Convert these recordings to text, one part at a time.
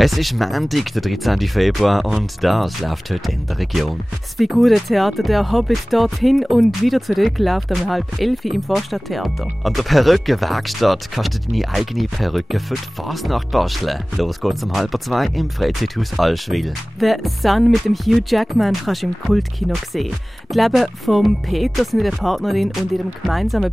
Es ist Montag, der 13. Februar und das läuft heute in der Region. Das Figurentheater Der Hobbit dorthin und wieder zurück läuft um halb elf im Vorstadttheater. An der Perückenwerkstatt kannst du deine eigene Perücke für die Fasnacht basteln. Los geht's um halb zwei im Freizeithaus Allschwil. The Sun mit dem Hugh Jackman kannst du im Kultkino sehen. Das Leben von Peter, seiner Partnerin und ihrem gemeinsamen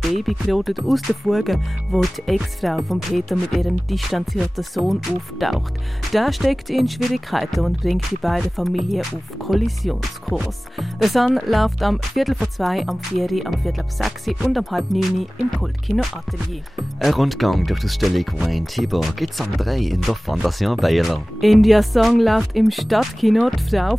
Baby gerottet aus der Fuge, wo die Ex-Frau von Peter mit ihrem distanzierten Sohn auftaucht. Der steckt in Schwierigkeiten und bringt die beiden Familien auf Kollisionskurs. Der Sun läuft am Viertel vor zwei, am vier, am Viertel ab sechs und am halb neun im Kultkino Atelier. Ein Rundgang durch die Ausstellung Wayne Tibor gibt's am 3 in der Fondation Baylor. India Song läuft im Stadtkino. Die Frau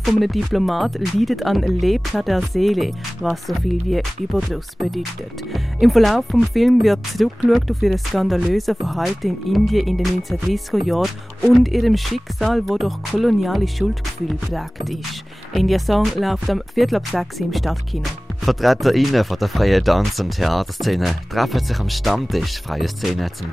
von einem Diplomat leidet an Lepra der Seele, was so viel wie Überdruss bedeutet. Im Verlauf des Films wird zurückgeschaut auf ihr skandalöses Verhalten in Indien in den 1930er Jahren und ihrem Schicksal, wo durch koloniale Schuldgefühl geprägt ist. India Song läuft am Viertel ab sechs im Stadtkino. VertreterInnen von der freien Tanz- und Theaterszene treffen sich am Stammtisch Freie Szene zum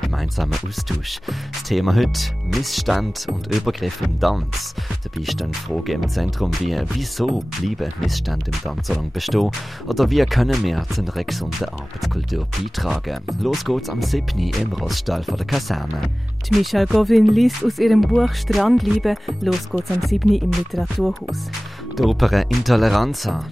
gemeinsamen Austausch. Das Thema heute Missstand und Übergriff im Tanz. Dabei stehen Fragen im Zentrum wie wieso bleiben Missstände im Tanz so lange bestehen oder wie können wir zu einer gesunden Arbeitskultur beitragen. Los geht's am 7. im Roststall von der Kaserne. Die Michelle Govin liest aus ihrem Buch Strandliebe. Los geht's am 7. im Literaturhaus. Die Oper Intoleranza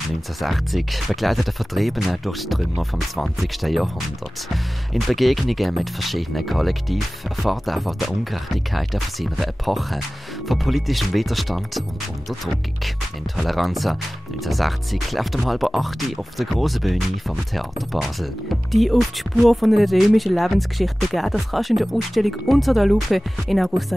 1960 begleitet Vertriebene durch die Trümmer vom 20. Jahrhundert. In Begegnungen mit verschiedenen Kollektiven erfahrt er von der Ungerechtigkeit von seiner Epoche, von politischem Widerstand und Unterdrückung. Intoleranza 1960 läuft um halb acht auf der grossen Bühne vom Theater Basel. Die auf die Spur von einer römischen Lebensgeschichte begeben, das kannst du in der Ausstellung Unter der Lupe in Augusta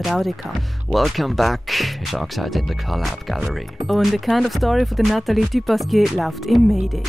Raurica. Welcome back ist angesagt in der Collab Gallery. Und The Kind of Story von der Nathalie Dupasquier läuft im Mayday.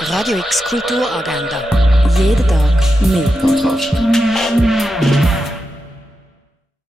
Radio X Kulturagenda. Jeden Tag mehr.